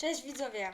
Cześć widzowie!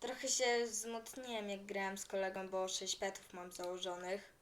Trochę się wzmocniłem jak grałem z kolegą, bo 6 petów mam założonych.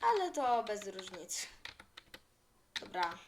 Ale to bez różnic. Dobra.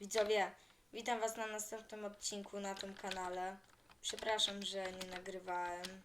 Widzowie, witam was na następnym odcinku na tym kanale. Przepraszam, że nie nagrywałem.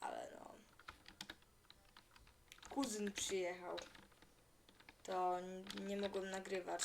Ale no. Kuzyn przyjechał. To nie mogłem nagrywać.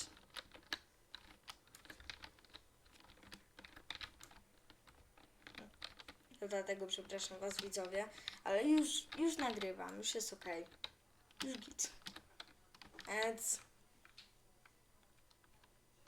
Dlatego przepraszam was widzowie, ale już, już nagrywam, już jest ok. Już git. Więc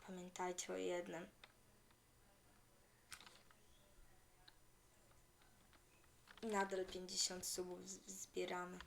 pamiętajcie o jednym. Nadal 50 subów zbieramy.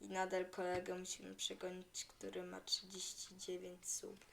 I nadal kolegę musimy przegonić, który ma 39 subów.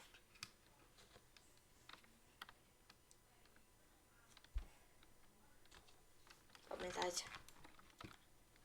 Pamiętajcie.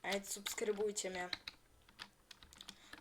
A więc subskrybujcie mnie.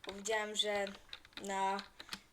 Powiedziałem, że na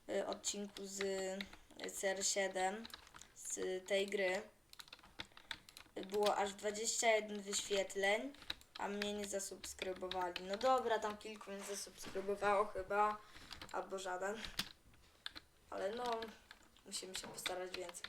y, odcinku z y, CR7 z tej gry było aż 21 wyświetleń, a mnie nie zasubskrybowali. No dobra, tam kilku mnie zasubskrybowało chyba, albo żaden. Ale no, musimy się postarać więcej.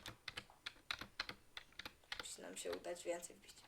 Musi nam się udać więcej wbić.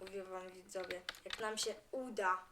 Mówię wam widzowie, jak nam się uda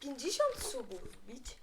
50 subów wbić,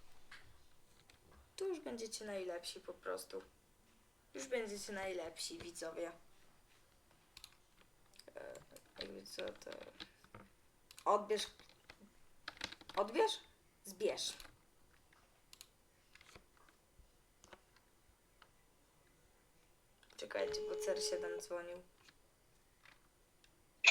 to już będziecie najlepsi po prostu. Już będziecie najlepsi widzowie. E, jakby co to... Odbierz... Odbierz? Zbierz. Czekajcie, bo CR7 dzwonił.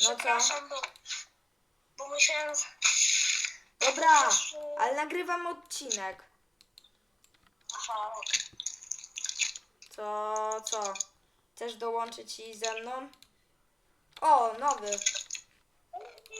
No co? Przepraszam, bo, bo musiałem... Dobra, ale nagrywam odcinek. Aha, To co? Chcesz dołączyć i ze mną? O, nowy.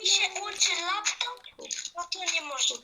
mi się łączy laptop, no to nie może.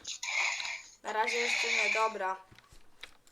Na razie jeszcze nie, dobra.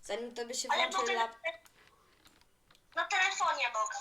Zanim tobie się Ale włączy mogę lap... na, na telefonie mogę.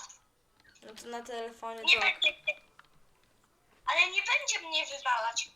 No to na telefonie Nie to... będzie Ale nie będzie mnie wywalać.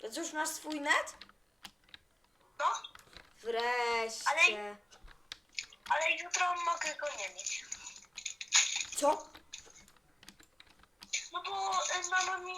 To co, już masz swój net? No, Wreszcie. Ale- ale jutro mogę go nie mieć. Co? No bo e, mama mi,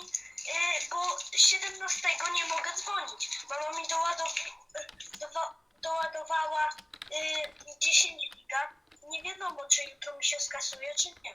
e, bo 17 nie mogę dzwonić. Mama mi doładow, e, dowa, doładowała e, 10 giga. Nie wiadomo, czy jutro mi się skasuje, czy nie.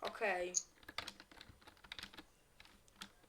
Okej.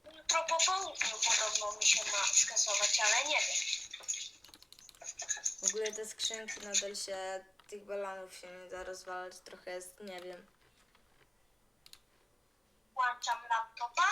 Jutro po podobno mi się ma skasować, ale nie wiem. W ogóle te skrzynki nadal się... Tych balonów się nie da rozwalać. Trochę jest, nie wiem. Włączam laptopa,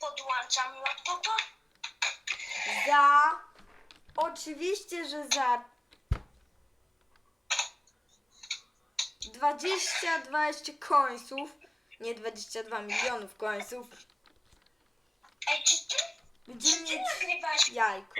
podłączam laptopa. Za... Oczywiście, że za... 22 jeszcze końców. Nie 22 milionów końców. Ej, czy ty, Będziemy czy ty nagrywałeś, jajko.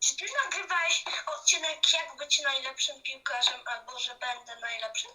czy ty nagrywałeś odcinek jak być najlepszym piłkarzem albo że będę najlepszym?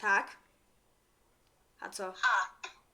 Tak? A co? A,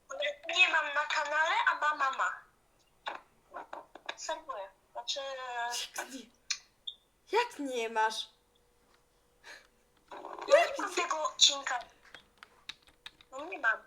ale nie mam na kanale, a mama ma. Serwuję. Znaczy, Jak nie, jak nie masz? nie mam tego odcinka. No nie mam.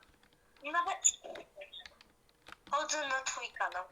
Nawet twój kanał.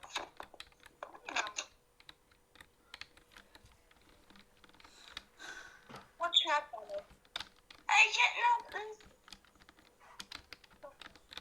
Ej, jedna...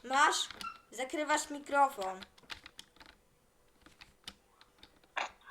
Masz? Zakrywasz mikrofon.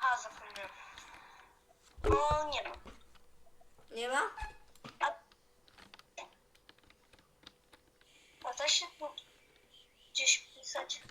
A, zapomniałem. No, nie mam. Nie ma? A, a da się tu gdzieś pisać?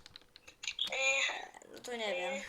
Yy, No to nie wiem.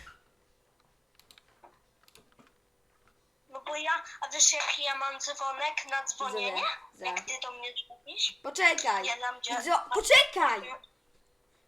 no bo ja, a wiesz jaki ja mam dzwonek na dzwonienie? Za. Jak ty do mnie dzwonisz? Poczekaj. Ja dam dzia- Widzo poczekaj!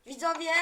Widzowie,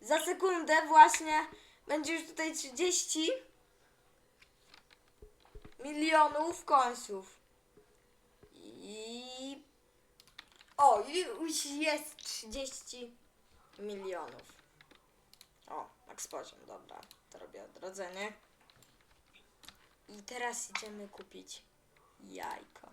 za sekundę właśnie będzie już tutaj 30. milionów końców. I... O, już jest 30 milionów. O, max poziom, dobra. To robię odrodzenie. I teraz idziemy kupić jajko.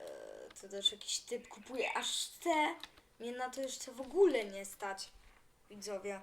Eee, to też jakiś typ kupuje aż te. Mnie na to jeszcze w ogóle nie stać. Widzowie.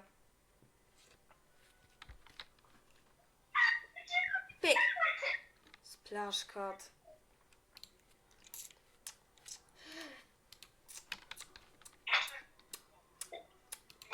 Pyk. Splash.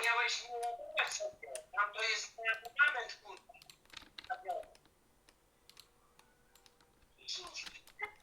Miałeś nie ładować sobie. Tam to jest na abonament, kurwa.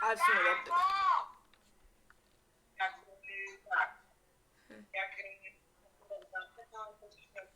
Ale w sumie. Jak, y, tak. Jak, y, to to coś tam-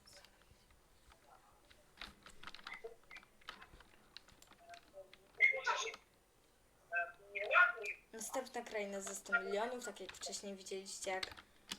Nie ładuj. Następna kraina za 100 milionów, tak jak wcześniej widzieliście, jak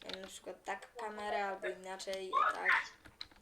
miałem na przykład tak kamerę, albo inaczej, tak,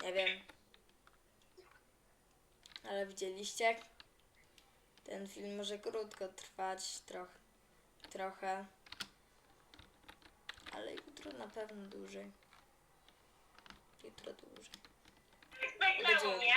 nie wiem. Ale widzieliście? Ten film może krótko trwać, trochę, trochę. Ale jutro na pewno dłużej. Jutro dłużej. Wygrał mnie.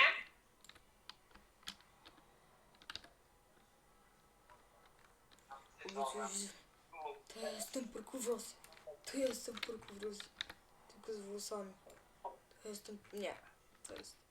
Obrócił się. To ja jestem porkuwrosy. To ja jestem porkuwrosy. Tylko z włosami. To ja jestem... Nie. To jest...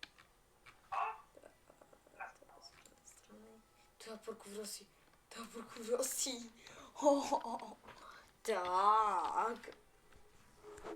To ja porkuwrosy. To ja porkuwrosy. O, o, o. Tak.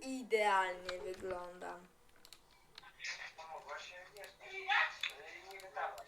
Idealnie wyglądam. No właśnie, nie, nie, nie wydawaj.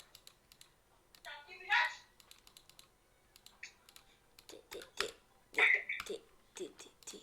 Ty, ty, ty. Ty, ty, ty, ty.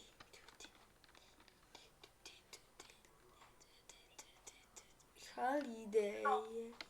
Holiday,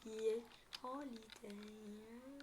yeah, holiday.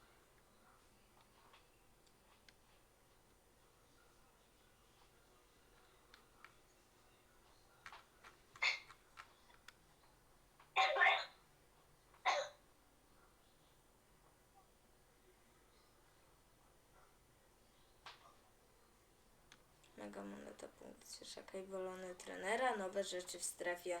Mega moneta, punkt cieszaka i wolony trenera. Nowe rzeczy w strefie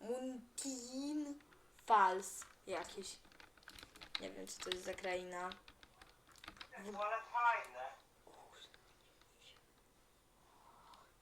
Muntin Falls jakieś. Nie wiem co to jest za kraina. Ale fajne.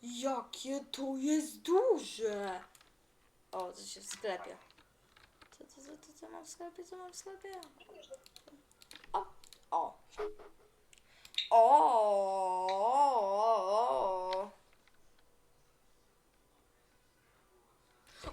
Jakie to jest duże! O, co się w sklepie. Co, co, co, co, co mam w sklepie? Co mam w sklepie? O! O! O!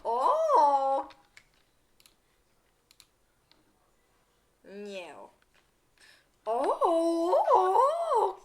O! Nie. O!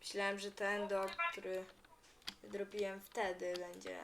Myślałem, że ten dog, który wydropiłem wtedy, będzie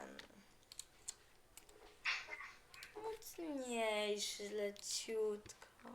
mocniejszy, leciutko.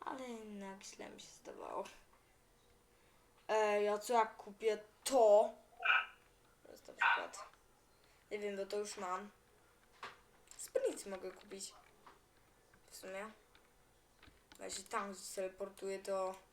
Ale jednak źle mi się zdawało. Ej, a co jak kupię to? To przykład. Nie wiem, bo to już mam. Spódnicy mogę kupić. W sumie. Jeśli tam się to...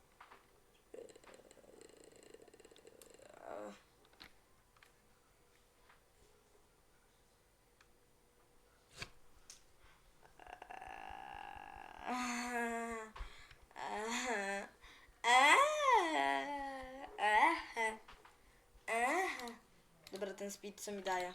ten speed co mi daje?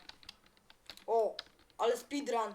O, ale speedrun.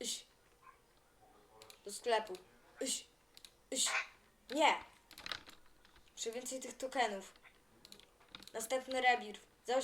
Iś. Do sklepu. Iś. Iś. Nie. Muszę więcej tych tokenów. Następny rebirth. Za,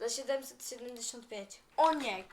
za 775. O nie.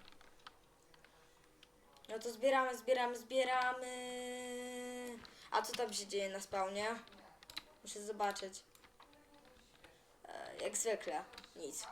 No to zbieramy, zbieramy, zbieramy. A co tam się dzieje na spawnie? Muszę zobaczyć. Jak zwykle. Nic.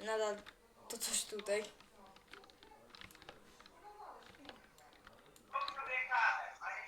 Nadal to coś tutaj.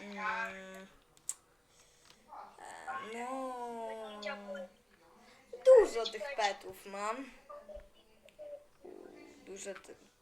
Mm. E, no. Dużo tych petów mam. Dużo,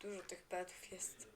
Dużo tych petów jest.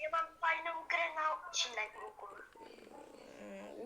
Ja mam fajną grę na odcinek w ogóle.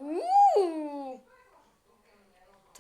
Uuu!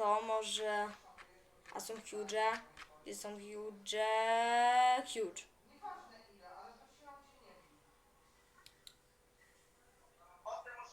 To może... A są huge? Gdzie są huge? Huge.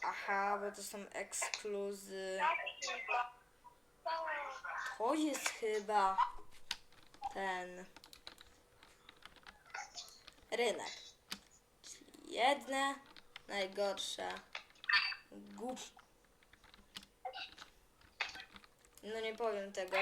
Aha, bo to są ekskluzy. To jest chyba ten rynek. Czyli jedne najgorsze głup. No nie powiem tego,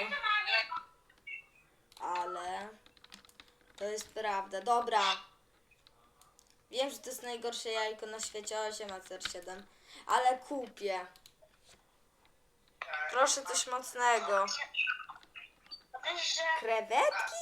ale to jest prawda. Dobra. Wiem, że to jest najgorsze jajko na świecie 8 a 7 ale kupię. Proszę coś mocnego. Krewetki?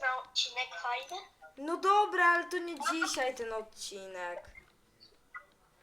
na odcinek fajny? No dobra, ale to nie dzisiaj ten odcinek.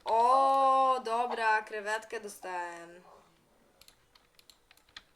O, dobra, krewetkę dostałem.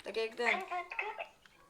Tak jak ten. Krewetkę?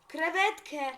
Krewetkę!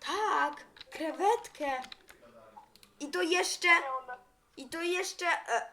Tak, krewetkę! I to jeszcze. I to jeszcze. E.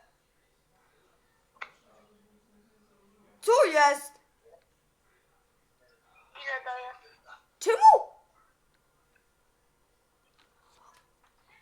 Co jest? Ile daje? Czemu?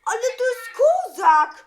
Ale to jest kozak!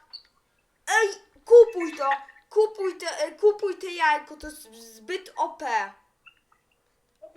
Ej, kupuj to! Kupuj te, e, kupuj te jajko, to jest zbyt OP.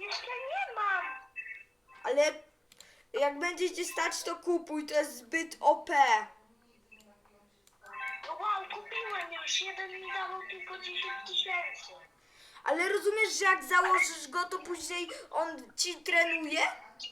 Jeszcze nie mam. Ale jak będziecie stać, to kupuj, to jest zbyt OP. No wow, kupiłem już. Jeden mi dawał tylko 10 tysięcy. Ale rozumiesz, że jak założysz go, to później on ci trenuje?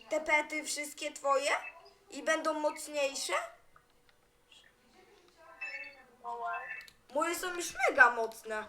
Te pety wszystkie twoje? I będą mocniejsze? No wow. Moje są już mega mocne.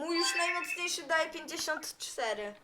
Mój już najmocniejszy daje 54.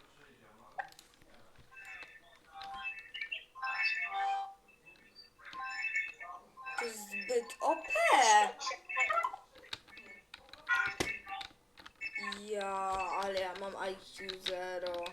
To jest zbyt OP. Ja, ale ja mam IQ 0.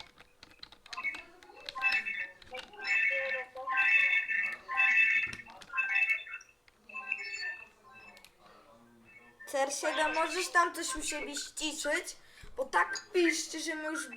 CR7, możesz tam coś u siebie ściszyć? Bo tak piszczy, że mi już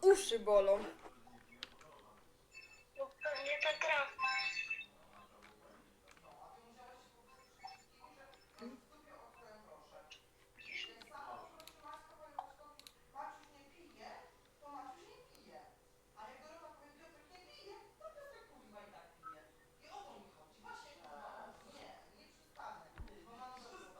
uszy bolą.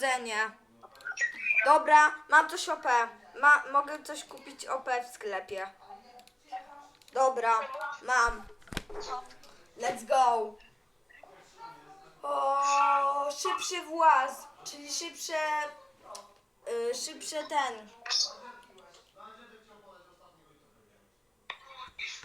Jest Odrodzenie. Dobra, mam coś OP. Ma, mogę coś kupić OP w sklepie. Dobra, mam. Let's go. O, szybszy właz, czyli szybsze, y, szybsze ten.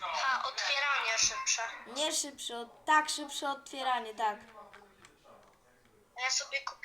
Ha, otwieranie szybsze. Nie szybsze, tak szybsze otwieranie, tak.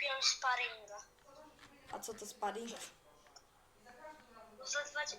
Kupiłem sparinga. A co to sparring? Za 20.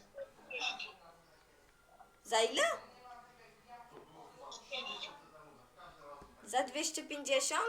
Za ile? Za 250?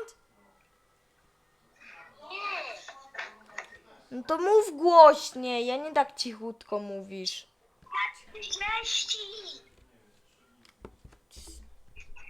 Nie. No to mów głośniej, ja nie tak cichutko mówisz. Na 30.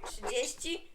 30?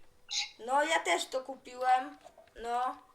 No ja też to kupiłem. No.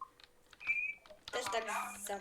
Też tak za,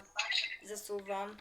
zasuwam.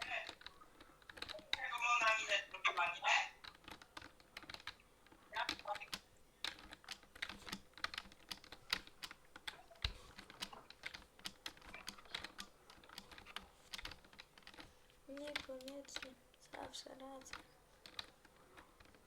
Niekoniecznie zawsze radzę.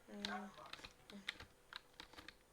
Mm.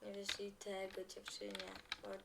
Nie wyślij tego dziewczynie,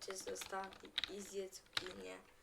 cię zostawi i zje cukinię.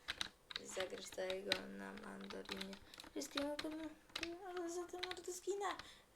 Zagrasz tego na mandolinie. Wszystkiemu pewno, ale za tym mordyskina.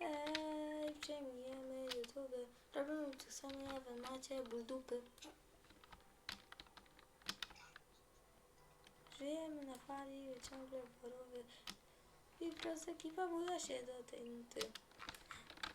Ej, przejmujemy YouTube. Robimy to samo, wy macie ból. Żyjemy na fali, ciągle porowy. I prosek i babuja się do tej nuty.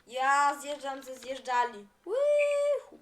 Ja zjeżdżam ze zjeżdżali. Łyhu.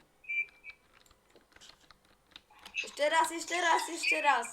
Jeszcze raz, jeszcze raz, jeszcze raz.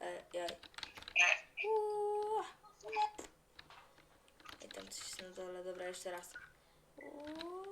Ej, ej. Uuu. Tam coś jest na dole, dobra, jeszcze raz. Uuu,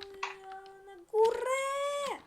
na górę!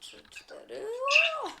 Trzy, cztery. Uuu.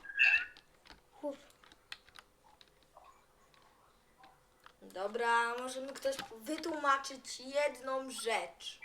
Uf. Dobra, może mi ktoś wytłumaczyć jedną rzecz.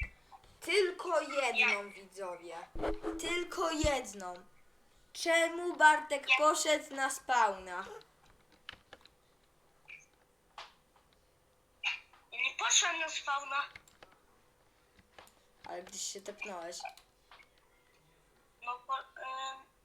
Tylko jedną, widzowie. Tylko jedną. Czemu Bartek poszedł na spawna? Poszłam na spawna. Ale gdzieś się tepnąłeś. No po,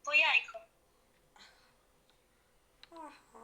po jajko. Aha.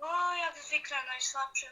No jak zwykle najsłabszy.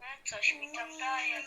E, Coś mi tam daje.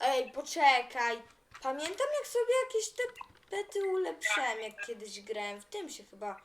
Ej, poczekaj. Pamiętam jak sobie jakieś te pety ulepszałem, jak kiedyś grałem. W tym się chyba.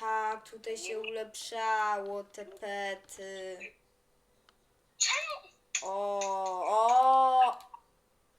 Tak, tutaj się ulepszało te pety. Czemu? O, o,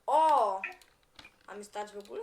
o. A mi stać w ogóle?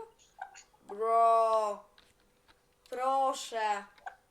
Bro. Proszę.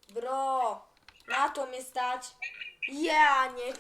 Bro. Na to mnie stać. Ja nie.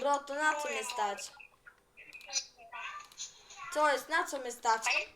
Bro, to na co mnie stać? Co jest? Na co mnie stać?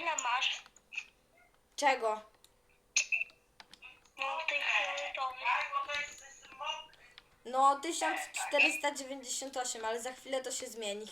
Ile masz? Czego? No tych fioletowych. No, 1498, ale za chwilę to się zmieni.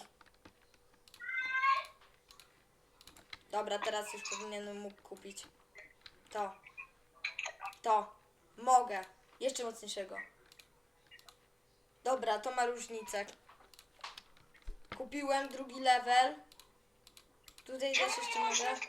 Dobra, teraz już powinienem mógł kupić. To. To. Mogę. Jeszcze mocniejszego. Dobra, to ma różnicę. Kupiłem drugi level. Tutaj też jeszcze mogę.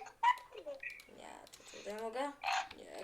Nie, to tutaj mogę? Nie.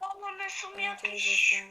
Bo mamy w sumie A, jakieś...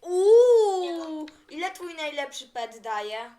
Uuu, ile twój najlepszy pet daje?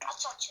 A co ci?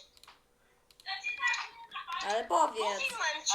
Ale powiedz. Mówiłem ci.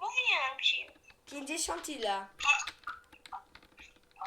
Mówiłem ci. 50 ile?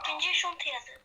51.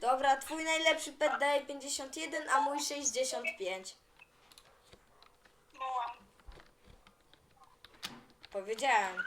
Dobra, twój najlepszy pet daje 51, a mój 65. No. Powiedziałem.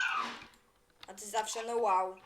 A ty zawsze no wow.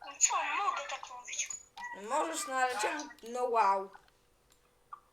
No co, mogę tak mówić. No możesz, no ale czemu no wow?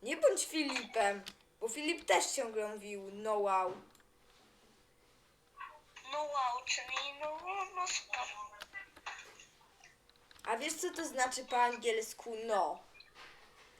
Nie bądź Filipem, bo Filip też ciągle mówił no wow. No wow, czyli no, no super. A wiesz co to znaczy po angielsku no?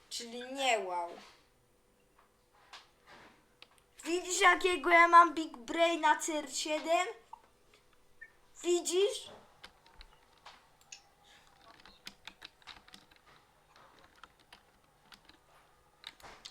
Czyli nie wow. Widzisz jakiego ja mam big brain na CR7? Widzisz?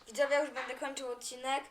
Widzowie, już będę kończył odcinek.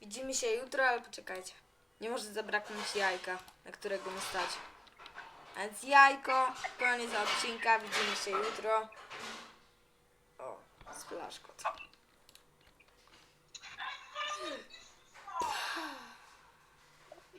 Widzimy się jutro, ale poczekajcie. Nie może zabraknąć jajka, na którego mi stać. A więc jajko, koniec odcinka, widzimy się jutro. O, splaszkot.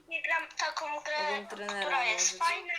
Nie gram taką grę, trenera która jest nałożyć. fajna.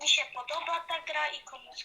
Mi się podoba ta gra i koniec.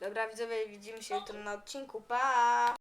Dobra widzowie, widzimy się jutro na odcinku. Pa!